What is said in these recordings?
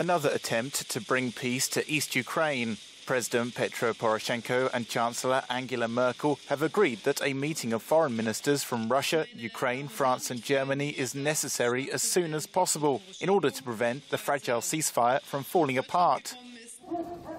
another attempt to bring peace to East Ukraine. President Petro Poroshenko and Chancellor Angela Merkel have agreed that a meeting of foreign ministers from Russia, Ukraine, France, and Germany is necessary as soon as possible in order to prevent the fragile ceasefire from falling apart.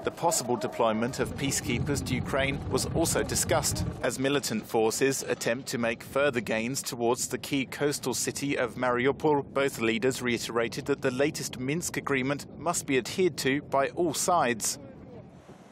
The possible deployment of peacekeepers to Ukraine was also discussed as militant forces attempt to make further gains towards the key coastal city of Mariupol. Both leaders reiterated that the latest Minsk agreement must be adhered to by all sides.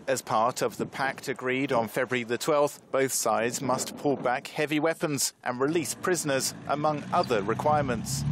As part of the pact agreed on February the 12th, both sides must pull back heavy weapons and release prisoners, among other requirements.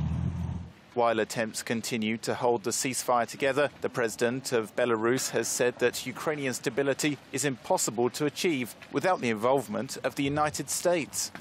While attempts continue to hold the ceasefire together, the president of Belarus has said that Ukrainian stability is impossible to achieve without the involvement of the United States.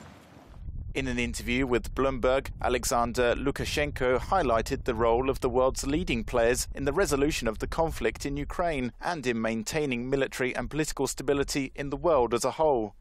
In an interview with Bloomberg, Alexander Lukashenko highlighted the role of the world's leading players in the resolution of the conflict in Ukraine and in maintaining military and political stability in the world as a whole.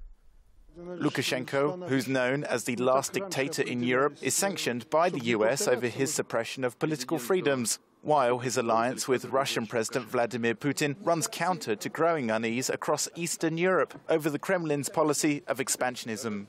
Lukashenko, who's known as the last dictator in Europe, is sanctioned by the US over his suppression of political freedoms, while his alliance with Russian President Vladimir Putin runs counter to growing unease across Eastern Europe over the Kremlin's policy of expansionism.